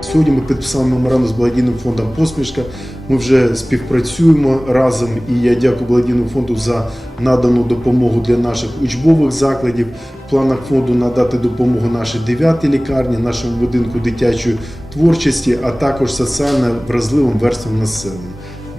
Сьогодні ми підписали меморандум з благодійним фондом Посмішка. Ми вже співпрацюємо разом, і я дякую благодійному фонду за надану допомогу для наших учбових закладів. В планах фонду надати допомогу нашій дев'ятій лікарні, нашому будинку дитячої творчості, а також соціально вразливим верствам населення.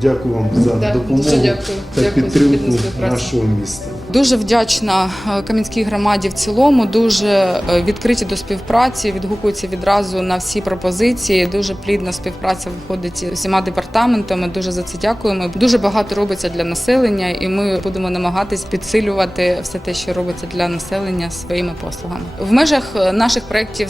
Дякую вам за допомогу дякую. та Дякую підтримку нашого міста. Дуже вдячна е, Кам'янській громаді в цілому. Дуже е, відкриті до співпраці, відгукуються відразу на всі пропозиції. Дуже плідна співпраця виходить з усіма департаментами. Дуже за це дякуємо. Дуже багато робиться для населення, і ми будемо намагатись підсилювати все те, що робиться для населення своїми послугами. В межах е, наших проєктів,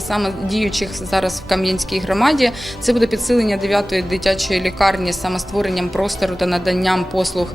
саме діючих зараз в Кам'янській громаді, це буде підсилення 9-ї дитячої лікарні, саме створенням простору та наданням послуг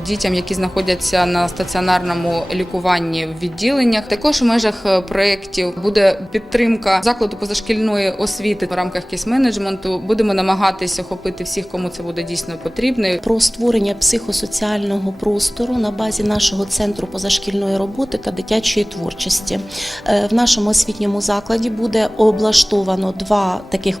дітям, які знаходяться на стаціонарному лікуванні в відділеннях. Також в межах е, проєктів буде підтримка закладу позашкільної освіти в рамках кейс-менеджменту. Будемо намагатися охопити всіх, кому це буде дійсно потрібно. про створення психосоціального простору на базі нашого центру позашкільної роботи та дитячої творчості. Е, В нашому освітньому закладі буде облаштовано два таких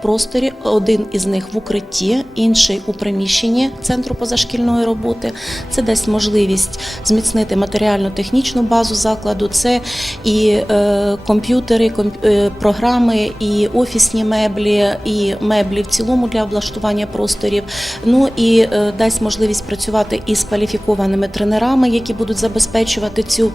просторі. Один із них в укритті, інший у приміщенні центру позашкільної роботи. Це дасть можливість зміцнити матеріально-технічну базу закладу. Це і е, комп'ютери, комп- е, програми, і офісні меблі, і меблі в цілому для облаштування просторів. Ну і е, дасть можливість працювати із кваліфікованими тренерами, які будуть забезпечувати цю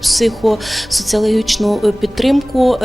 психосоціологічну підтримку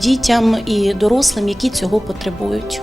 дітям і дорослим, які цього потребують.